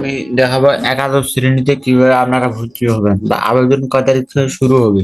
আমি দেখাবো একাদশ শ্রেণীতে কীভাবে আপনারা ভর্তি হবেন। বা আবেদন কত তারিখ থেকে শুরু হবে?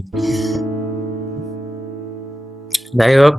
যাই হোক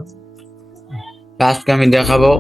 আজকে আমি দেখাবো।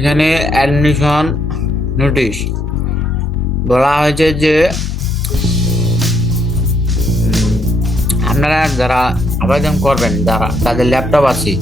এখানে অ্যাডমিশন নোটিশ বলা হয়েছে যে আপনারা যারা আবেদন করবেন, যারা তাদের ল্যাপটপ আছে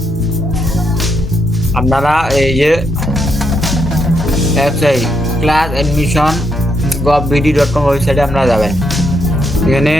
আপনারা এই যে website class admission gov BD dot com ওয়েবসাইটে আপনারা যাবেন। এখানে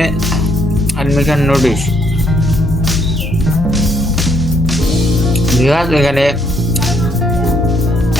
অ্যাডমিশন নোটিশ এখানে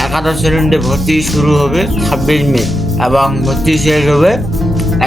একাদশ শ্রেণীতে ভর্তি শুরু হবে ছাব্বিশ মে এবং ভর্তি শেষ হবে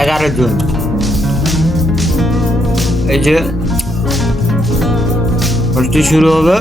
এগারো জুন। এই যে, ভর্তি শুরু হবে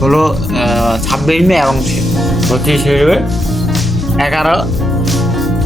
হলো ছাব্বিশ মে এবং শেষ হবে এগারো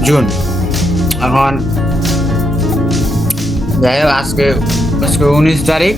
জুন। এখন যাই হোক, আজকে আজকে উনিশ তারিখ।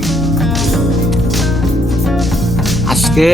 আজকে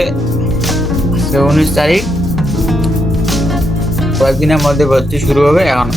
আজকে উনিশ তারিখ। কয়েকদিনের মধ্যে ভর্তি শুরু হবে এখন।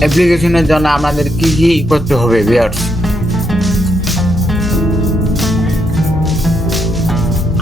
অ্যাপ্লিকেশনের জন্য আমাদের কি কি করতে হবে বিয়ার্স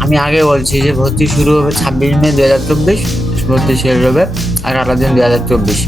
আমি আগে বলছি যে ভর্তি শুরু হবে ছাব্বিশ মে দু হাজার চব্বিশ, ভর্তি শেষ হবে এগারো দিন দু হাজার চব্বিশ।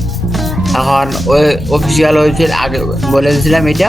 এখন ওই অফিসিয়াল ওয়েবসাইট আগে বলে দিয়েছিলাম এটা।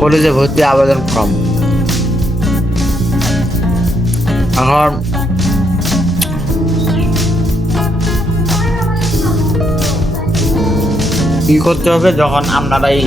কলেজে ভর্তি আবেদন ফর্ম এখন কি করতে হবে যখন আপনারা এই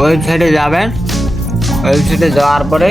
ওয়েবসাইটে যাবেন? ওয়েবসাইটে যাওয়ার পরে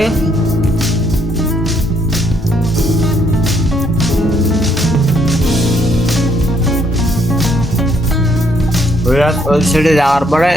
ওয়েবসাইটে যাওয়ার পরে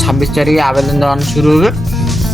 ছাব্বিশ তারিখে আবেদন দেওয়ানো শুরু হবে।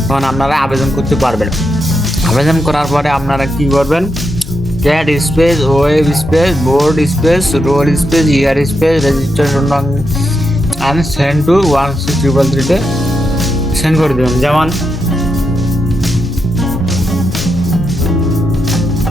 তখন আপনারা আবেদন করতে পারবেন। আবেদন করার পরে আপনারা কি করবেন? Cat space web space board space road space year space registration and send to one six triple থ্রিতে সেন্ড করে দেবেন। যেমন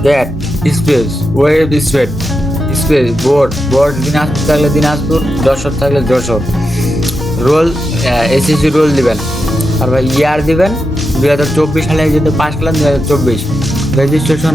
cat space web space space board board Dinajpur থাকলে দিনাজপুর, যশোর থাকলে যশোর। রোল এসএসসি রোল দিবেন। তারপর ইয়ার দিবেন, দুই হাজার চব্বিশ সালে যেহেতু পাঁচ ক্লাস দুই হাজার চব্বিশ। রেজিস্ট্রেশন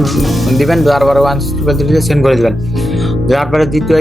দিবেন দেওয়ার পরে ওয়ান সিক্সটি সেন্ড করে দেবেন। পরে দ্বিতীয়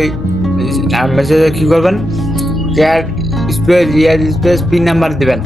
মেসেজে কী করবেন? Cat space year space pin number দিবেন।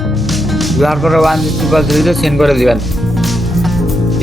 দেওয়ার পরে ওয়ান সিক্সটি সেন্ড করে দিবেন।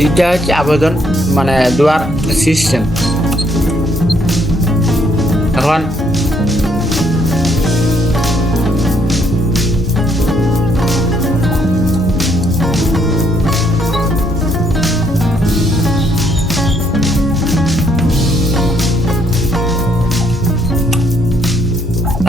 এইটা হচ্ছে আবেদন মানে দেওয়ার সিস্টেম এখন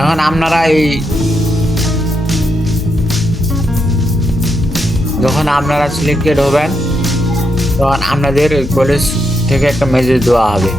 এখন আপনারা এই যখন আপনারা সিলেক্টেড হবেন, তখন আপনাদের কলেজ থেকে একটা মেসেজ দেওয়া হবে।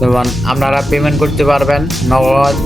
যেমন আপনারা পেমেন্ট করতে পারবেন। নগদ,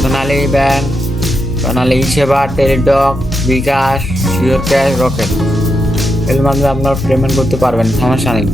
সোনালী ব্যাংক সোনালী সেবা টেলিটক বিকাশ জিও ক্যাশ রকেট এর মাধ্যমে আপনারা পেমেন্ট করতে পারবেন, সমস্যা নেই।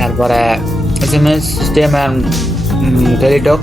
তারপরে S M S system and Teletalk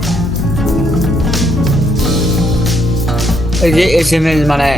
এই যে এস এম এস মানে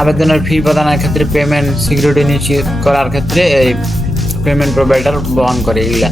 আবেদনের ফি প্রদানের ক্ষেত্রে পেমেন্ট সিকিউরিটি নিশ্চিত করার ক্ষেত্রে এই পেমেন্ট প্রোভাইডার বহন করে এগুলা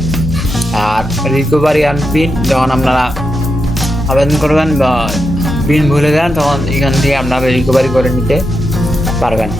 আর রিকভারি অ্যান্ড পিন যখন আপনারা আবেদন করবেন বা পিন ভুলে যান, তখন এখান থেকে আপনারা রিকভারি করে নিতে পারবেন।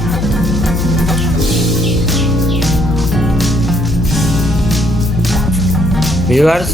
ভিউয়ার্স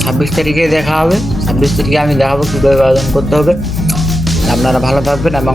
ছাব্বিশ তারিখে দেখা হবে। ছাব্বিশ তারিখে আমি দেখাবো কীভাবে আবেদন করতে হবে। আপনারা ভালো থাকবেন এবং